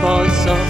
For suffer.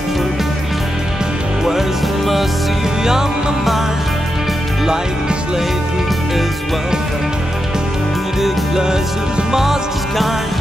Declares his master's kind.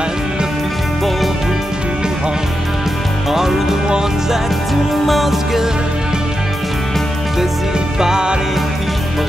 And the people who do harm are the ones that do the most good. Busybody people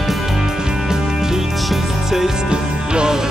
leeches taste of blood.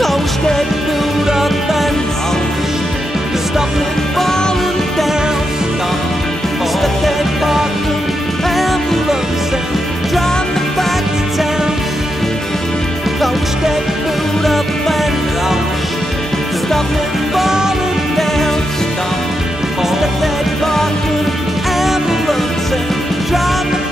I wish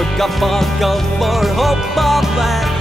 My God for hope of life.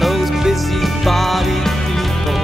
Those busybody people,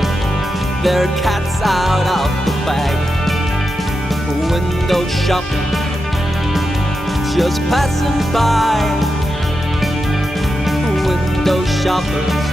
their cats out of the bag. Window shopping, just passing by. Window shoppers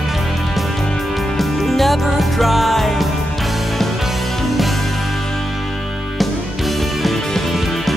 never cry.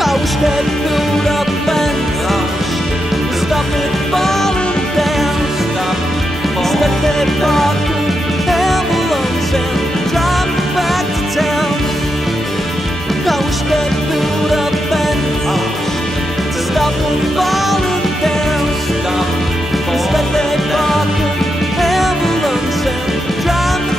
I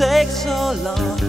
take so long.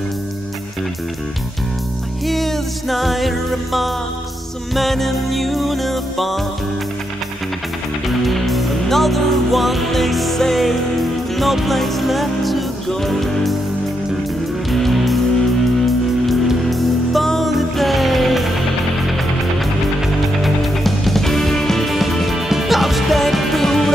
I hear the snide remarks of men in uniform. Another one they say, no place left to go.